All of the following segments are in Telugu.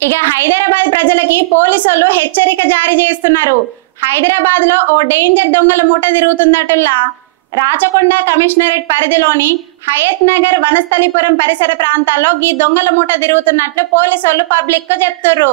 ఇక హైదరాబాద్ ప్రజలకి పోలీసులు హెచ్చరిక జారీ చేస్తున్నారు. హైదరాబాద్లో ఓ డేంజర్ దొంగల మూట తిరుగుతున్నట్టుల్లా రాచకొండ కమిషనరేట్ పరిధిలోని హయత్ నగర్ వనస్థలిపురం పరిసర ప్రాంతాల్లో ఈ దొంగల మూట తిరుగుతున్నట్లు పోలీసులు పబ్లిక్కు చెప్తుర్రు.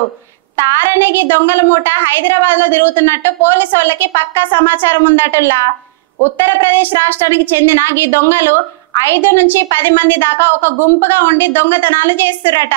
తారనే ఈ దొంగల మూట హైదరాబాద్లో తిరుగుతున్నట్టు పోలీసు వాళ్ళకి పక్కా సమాచారం ఉందటుల్లా. ఉత్తరప్రదేశ్ రాష్ట్రానికి చెందిన ఈ దొంగలు ఐదు నుంచి పది మంది దాకా ఒక గుంపుగా ఉండి దొంగతనాలు చేస్తురట.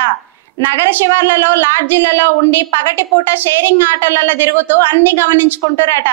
నగర శివార్లలో లాడ్జీలలో ఉండి పగటిపూట షేరింగ్ ఆటోలలో తిరుగుతూ అన్ని గమనించుకుంటారట.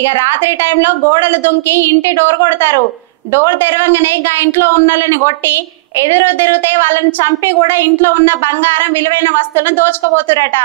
ఇక రాత్రి టైంలో గోడలు దుంకి ఇంటి డోర్ కొడతారు. డోర్ తెరవంగానే గా ఇంట్లో ఉన్నోళ్ళని కొట్టి ఎదురు తిరిగితే వాళ్ళని చంపి కూడా ఇంట్లో ఉన్న బంగారం విలువైన వస్తువులను దోచుకోబోతురట.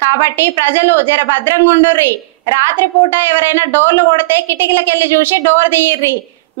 కాబట్టి ప్రజలు జర భద్రంగా ఉండుర్రి. రాత్రిపూట ఎవరైనా డోర్లు కొడితే కిటికీలకెళ్ళి చూసి డోర్ తీయర్రి.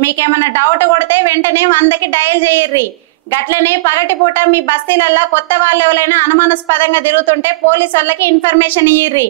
మీకేమైనా డౌట్ కొడితే వెంటనే వందకి డయల్ చేయర్రి. గట్లనే పగటిపూట మీ బస్తీలల్లా కొత్త వాళ్ళు ఎవరైనా అనుమానాస్పదంగా తిరుగుతుంటే పోలీసు వాళ్ళకి ఇన్ఫర్మేషన్ ఇయ్యర్రి.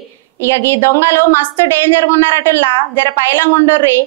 ఇక ఈ దొంగలు మస్తు డేంజర్ ఉన్నారటుల్లా. జర పైలంగా ఉండుర్రి